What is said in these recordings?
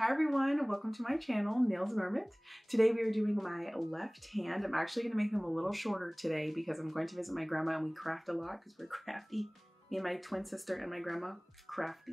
Hi everyone, welcome to my channel, Nails and. Today we are doing my left hand. I'm actually going to make them a little shorter today because I'm going to visit my grandma and we craft a lot because we're crafty. Me and my twin sister and my grandma, crafty.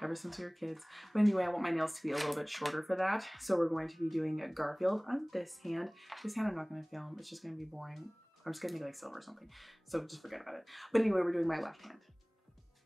Ever since we were kids. But anyway, I want my nails to be a little bit shorter for that. So we're going to be doing a Garfield on this hand. This hand I'm not going to film. It's just going to be boring. I'm just going to make like silver or something. So just forget about it. But anyway, we're doing my left hand.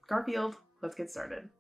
Garfield, let's get started.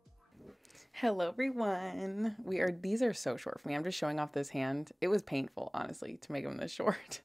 Hello everyone. We are these are so short for me. I'm just showing off this hand. It was painful, honestly, to make them this short.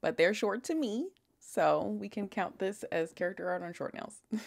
But they're short to me, so we can count this as character art on short nails.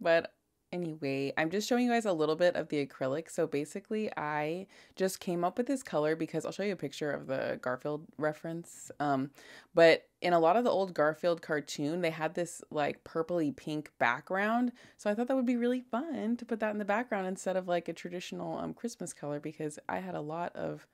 but Anyway, I'm just showing you guys a little bit of the acrylic. So basically, I just came up with this color because I'll show you a picture of the Garfield reference. Um, but in a lot of the old Garfield cartoon, they had this like purpley pink background. So I thought that would be really fun to put that in the background instead of like a traditional um, Christmas color because I had a lot of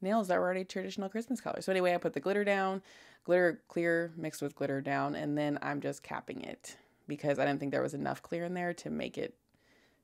nails that were already traditional Christmas color. So anyway, I put the glitter down, glitter clear mixed with glitter down, and then I'm just capping it because I didn't think there was enough clear in there to make it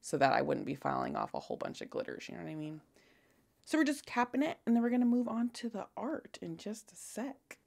so that I wouldn't be filing off a whole bunch of glitters, you know what I mean? So we're just capping it and then we're going to move on to the art in just a sec.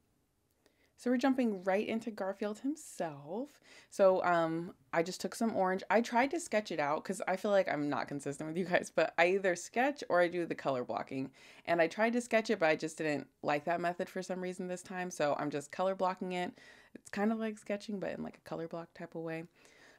So we're jumping right into Garfield himself. So um, I just took some orange. I tried to sketch it out because I feel like I'm not consistent with you guys, but I either sketch or I do the color blocking. And I tried to sketch it, but I just didn't like that method for some reason this time. So I'm just color blocking it. It's kind of like sketching, but in like a color block type of way.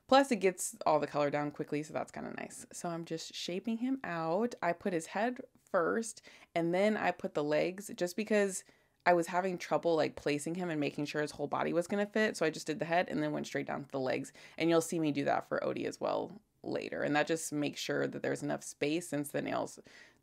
Plus, it gets all the color down quickly, so that's kind of nice. So I'm just shaping him out. I put his head first, and then I put the legs just because I was having trouble like placing him and making sure his whole body was going to fit. So I just did the head and then went straight down to the legs. And you'll see me do that for Odie as well later. And that just makes sure that there's enough space since the nails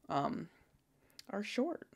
um, are short.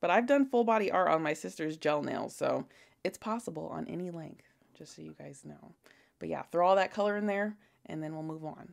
But I've done full body art on my sister's gel nails, so it's possible on any length, just so you guys know. But yeah, throw all that color in there and then we'll move on.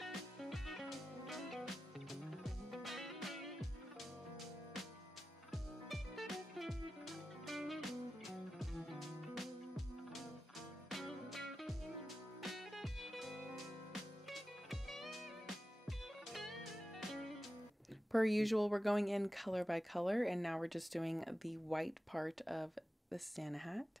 Per mm. usual, we're going in color by color, and now we're just doing the white part of the Santa hat.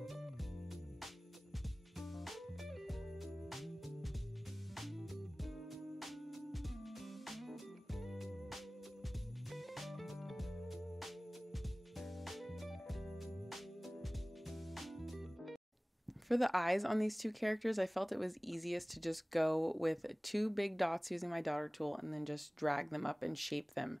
For the eyes on these two characters, I felt it was easiest to just go with two big dots using my dotter tool and then just drag them up and shape them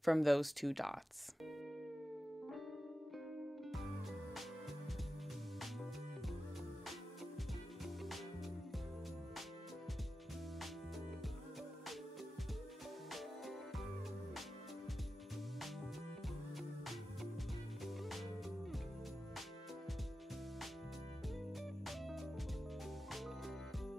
from those two dots.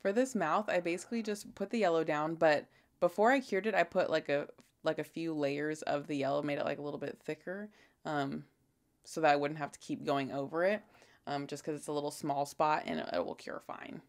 For this mouth, I basically just put the yellow down, but before I cured it, I put like a like a few layers of the yellow, made it like a little bit thicker, um, so that I wouldn't have to keep going over it, um, just because it's a little small spot and it, it will cure fine.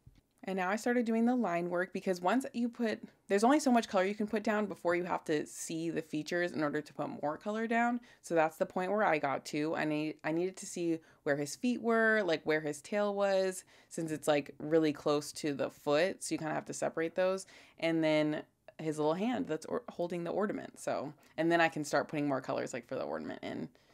And now I started doing the line work because once you put, there's only so much color you can put down before you have to see the features in order to put more color down. So that's the point where I got to. I need, I needed to see where his feet were, like where his tail was, since it's like really close to the foot. So you kind of have to separate those. And then his little hand that's holding the ornament. So, and then I can start putting more colors like for the ornament in.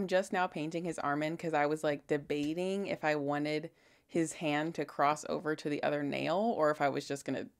I'm just now painting his arm in because I was like debating if I wanted his hand to cross over to the other nail or if I was just going to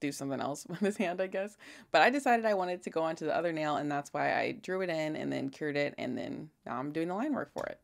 do something else with his hand, I guess. But I decided I wanted to go onto the other nail and that's why I drew it in and then cured it and then now I'm doing the line work for it.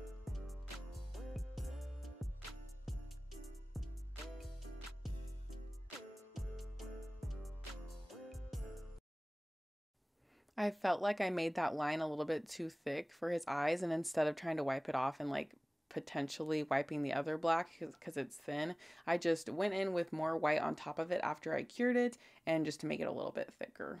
I felt like I made that line a little bit too thick for his eyes, and instead of trying to wipe it off and like potentially wiping the other black because it's thin, I just went in with more white on top of it after I cured it and just to make it a little bit thicker.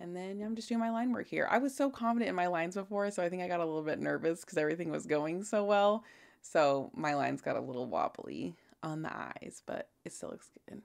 And then I'm just doing my line work here. I was so confident in my lines before, so I think I got a little bit nervous because everything was going so well. So my lines got a little wobbly on the eyes, but it still looks good.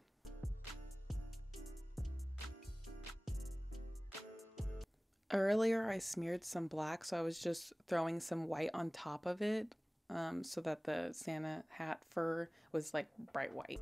Earlier, I smeared some black, so I was just throwing some white on top of it um, so that the Santa hat fur was like bright white.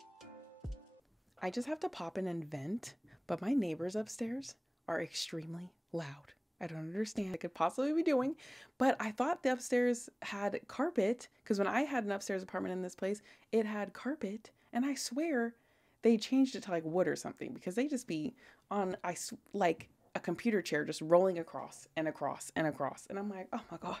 I just have to pop in and vent, but my neighbors upstairs are extremely loud. I don't understand I could possibly be doing, but I thought the upstairs had carpet because when I had an upstairs apartment in this place, it had carpet, and I swear they changed it to like wood or something because they just be on I like a computer chair just rolling across and across and across, and I'm like, oh my god,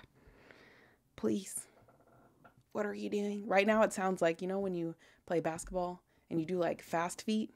please, what are you doing? Right now, it sounds like you know when you play basketball and you do like fast feet.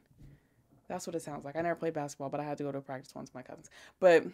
That's what it sounds like. I never played basketball, but I had to go to practice once with my cousins. But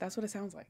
that's what it sounds like.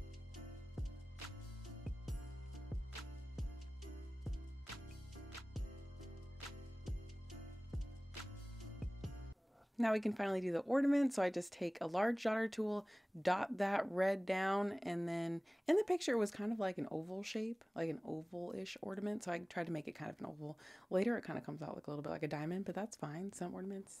Now we can finally do the ornament. So I just take a large dotter tool, dot that red down, and then in the picture it was kind of like an oval shape, like an oval-ish ornament. So I tried to make it kind of an oval. Later it kind of comes out like a little bit like a diamond, but that's fine. Some ornaments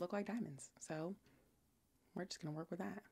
look like diamonds. So we're just gonna work with that.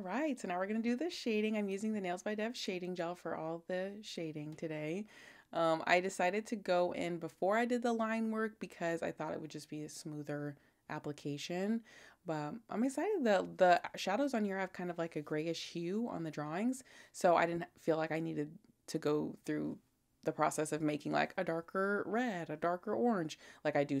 Right, so now we're going to do the shading. I'm using the Nailz by Dev shading gel for all the shading today. Um, I decided to go in before I did the line work because I thought it would just be a smoother application. But I'm excited that the shadows on here have kind of like a grayish hue on the drawings. So I didn't feel like I needed to go through the process of making like a darker red, a darker orange, like I do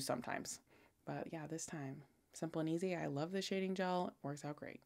sometimes. But yeah, this time, simple and easy. I love the shading gel. It works out great.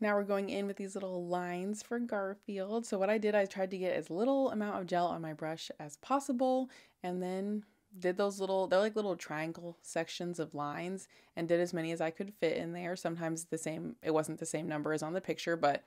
Now we're going in with these little lines for Garfield. So what I did, I tried to get as little amount of gel on my brush as possible and then did those little, they're like little triangle sections of lines and did as many as I could fit in there. Sometimes the same, it wasn't the same number as on the picture, but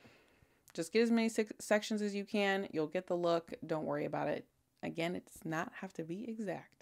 just get as many sections as you can. You'll get the look. Don't worry about it. Again, it does not have to be exact.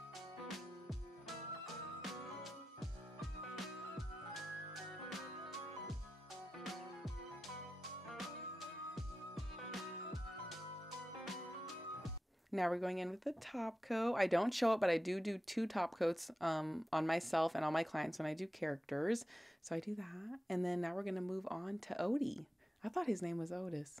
Now we're going in with the top coat. I don't show it, but I do do two top coats um, on myself and all my clients when I do characters. So I do that. And then now we're going to move on to Odie. I thought his name was Otis.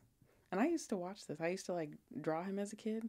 And I used to watch this. I used to like draw him as a kid.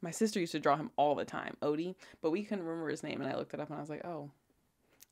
My sister used to draw him all the time, Odie, but we couldn't remember his name. And I looked it up and I was like, oh,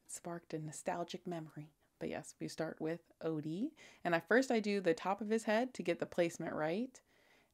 sparked a nostalgic memory. But yes, we start with Odie. And at first I do the top of his head to get the placement right.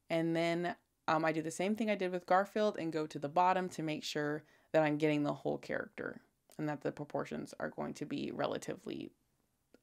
And then um, I do the same thing I did with Garfield and go to the bottom to make sure that I'm getting the whole character and that the proportions are going to be relatively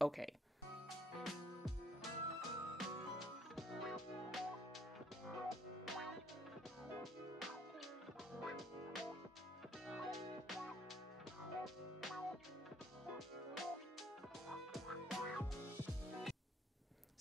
okay.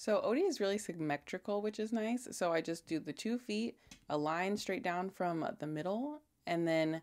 So Odie is really symmetrical, which is nice. So I just do the two feet, a line straight down from the middle, and then,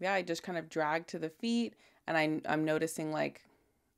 yeah, I just kind of drag to the feet, and I, I'm noticing like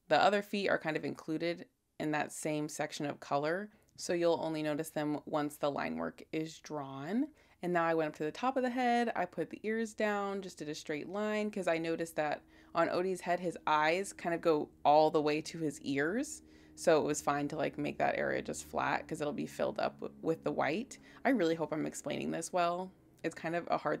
the other feet are kind of included in that same section of color. So you'll only notice them once the line work is drawn. And now I went up to the top of the head. I put the ears down, just did a straight line because I noticed that on Odie's head, his eyes kind of go all the way to his ears. So it was fine to like make that area just flat because it'll be filled up with the white. I really hope I'm explaining this well. It's kind of a hard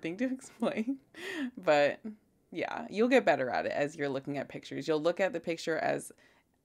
thing to explain, but yeah, you'll get better at it as you're looking at pictures. You'll look at the picture as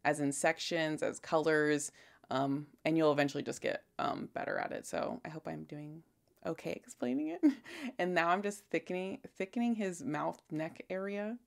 as in sections, as colors, um, and you'll eventually just get um, better at it. So I hope I'm doing okay explaining it. and now I'm just thickening thickening his mouth neck area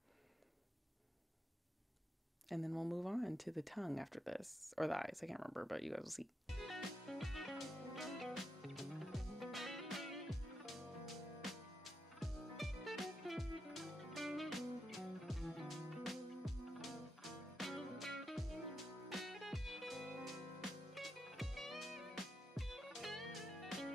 and then we'll move on to the tongue after this, or the eyes. I can't remember, but you guys will see.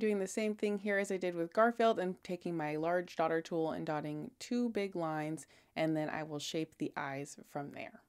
Doing the same thing here as I did with Garfield and taking my large dotter tool and dotting two big lines and then I will shape the eyes from there.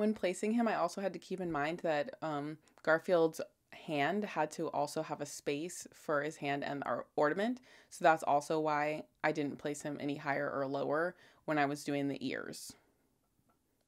When placing him, I also had to keep in mind that um, Garfield's hand had to also have a space for his hand and our ornament. So that's also why I didn't place him any higher or lower when I was doing the ears.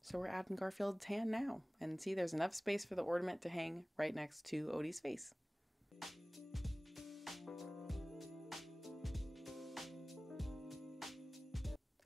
So we're adding Garfield's hand now. And see, there's enough space for the ornament to hang right next to Odie's face.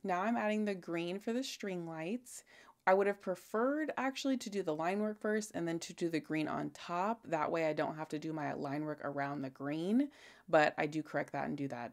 Now I'm adding the green for the string lights. I would have preferred actually to do the line work first and then to do the green on top. That way I don't have to do my line work around the green, but I do correct that and do that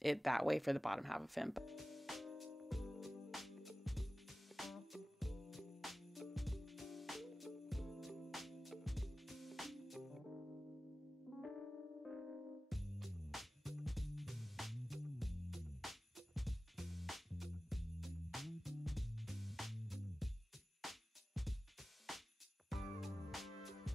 it that way for the bottom half of him.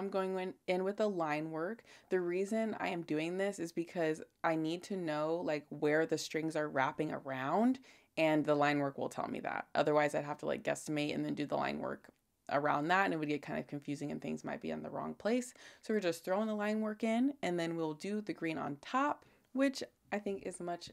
I'm going in with the line work. The reason I am doing this is because I need to know like where the strings are wrapping around and the line work will tell me that. Otherwise I'd have to like guesstimate and then do the line work around that and it would get kind of confusing and things might be in the wrong place. So we're just throwing the line work in and then we'll do the green on top, which I think is a much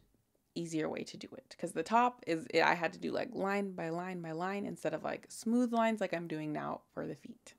easier way to do it because the top is I had to do like line by line by line instead of like smooth lines like I'm doing now for the feet.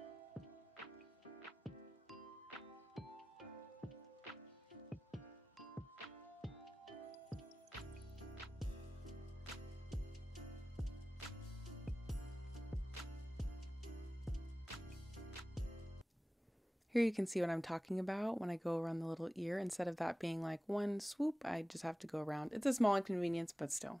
Here you can see what I'm talking about when I go around the little ear. Instead of that being like one swoop, I just have to go around. It's a small inconvenience, but still,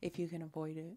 if you can avoid it.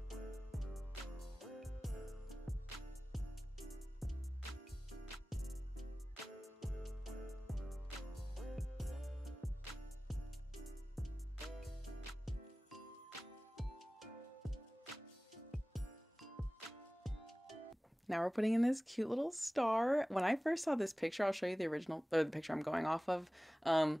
Now we're putting in this cute little star. When I first saw this picture, I'll show you the original, or the picture I'm going off of. Um,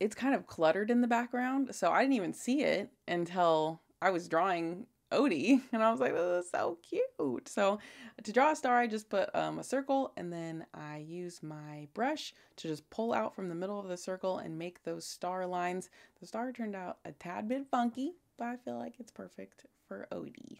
it's kind of cluttered in the background, so I didn't even see it until I was drawing Odie, and I was like, this is so cute. So to draw a star, I just put um, a circle, and then I use my brush to just pull out from the middle of the circle and make those star lines. The star turned out a tad bit funky, but I feel like it's perfect for Odie.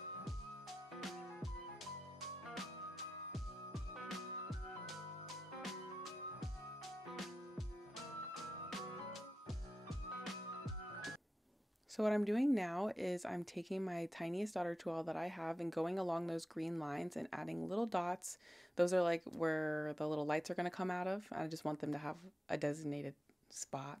So what I'm doing now is I'm taking my tiniest dotter tool that I have and going along those green lines and adding little dots. Those are like where the little lights are going to come out of. I just want them to have a designated spot.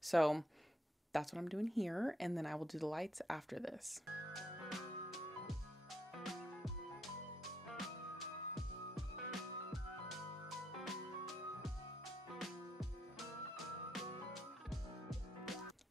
So that's what I'm doing here. And then I will do the lights after this.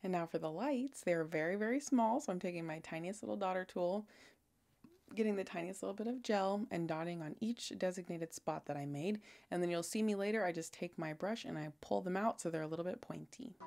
And now for the lights, they're very, very small. So I'm taking my tiniest little dotter tool, getting the tiniest little bit of gel and dotting on each designated spot that I made. And then you'll see me later, I just take my brush and I pull them out so they're a little bit pointy.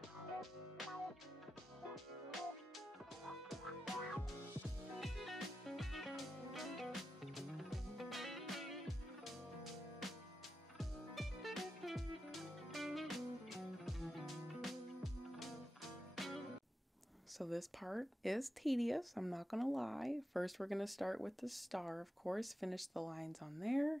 So this part is tedious, I'm not gonna lie. First we're gonna start with the star, of course, finish the lines on there.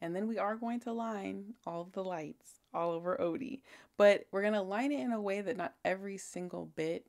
And then we are going to line all of the lights all over Odie. But we're gonna line it in a way that not every single bit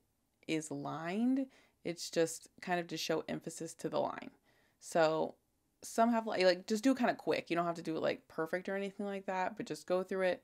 is lined. It's just kind of to show emphasis to the line. So some have like, like just do it kind of quick. You don't have to do it like perfect or anything like that, but just go through it,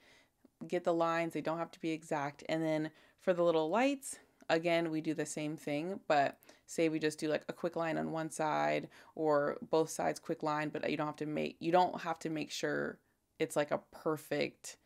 get the lines. They don't have to be exact. And then for the little lights, again, we do the same thing, but say we just do like a quick line on one side or both sides quick line, but uh, you don't have to make, you don't have to make sure it's like a perfect,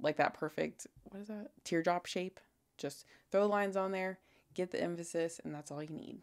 like that perfect, what is that? Teardrop shape. Just throw lines on there, get the emphasis, and that's all you need.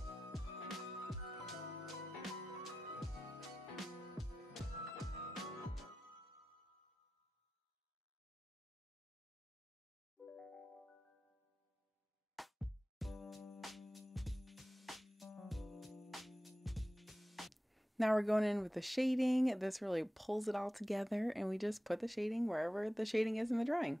Now we're going in with the shading. This really pulls it all together and we just put the shading wherever the shading is in the drawing.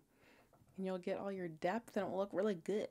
And you'll get all your depth and it will look really good.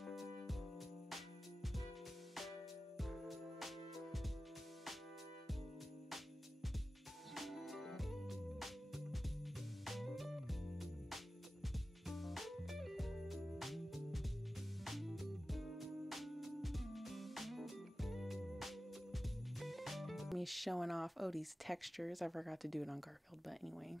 Odie's textures. I forgot to do it on Garfield, but anyway.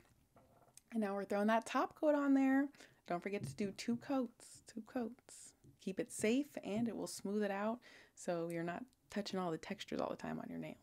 And now we're throwing that top coat on there. Don't forget to do two coats, two coats. Keep it safe and it will smooth it out so you're not touching all the textures all the time on your nails.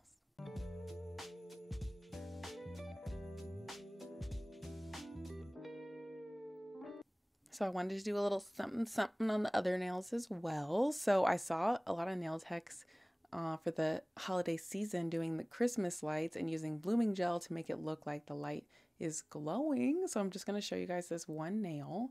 So I wanted to do a little something something on the other nails as well. So I saw a lot of nail techs uh, for the holiday season doing the Christmas lights and using blooming gel to make it look like the light is glowing. So I'm just going to show you guys this one nail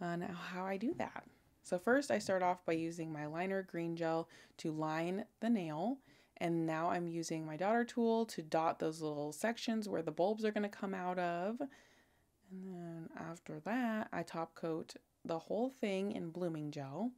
and how I do that. So first I start off by using my liner green gel to line the nail. And now I'm using my dotter tool to dot those little sections where the bulbs are going to come out of. And then after that, I top coat the whole thing in blooming gel.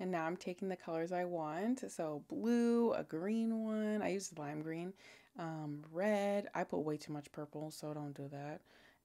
And now I'm taking the colors I want. So blue, a green one. I use lime green. Um, red. I put way too much purple, so don't do that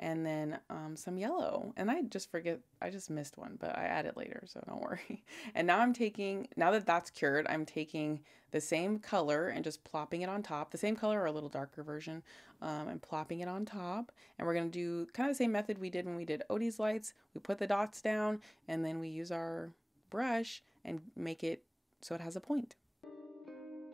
and then um, some yellow. And I just forget, I just missed one, but I add it later, so don't worry. And now I'm taking, now that that's cured, I'm taking the same color and just plopping it on top, the same color or a little darker version, um, and plopping it on top. And we're gonna do kind of the same method we did when we did Odie's lights. We put the dots down and then we use our brush and make it so it has a point.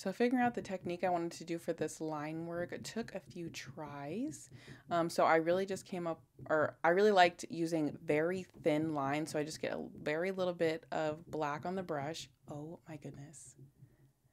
So figuring out the technique I wanted to do for this line work took a few tries. Um, so I really just came up, or I really liked using very thin lines. So I just get a very little bit of black on the brush. Oh my goodness.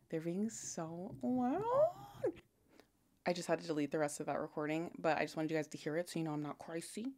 They're being so loud. I just had to delete the rest of that recording, but I just wanted you guys to hear it so you know I'm not crazy.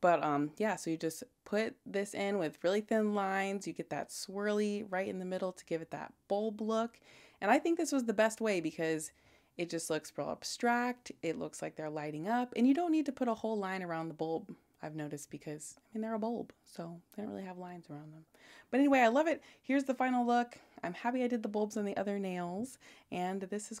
But um, yeah, so you just put this in with really thin lines. You get that swirly right in the middle to give it that bulb look. And I think this was the best way because it just looks real abstract. It looks like they're lighting up, and you don't need to put a whole line around the bulb. I've noticed because I mean they're a bulb, so they don't really have lines around them. But anyway, I love it. Here's the final look. I'm happy I did the bulbs on the other nails, and this has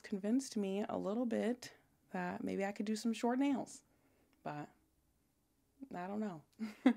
convinced me a little bit that maybe I could do some short nails. But I don't know.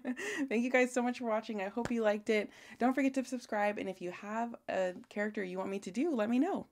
Thank you guys so much for watching. I hope you liked it. Don't forget to subscribe. And if you have a character you want me to do, let me know.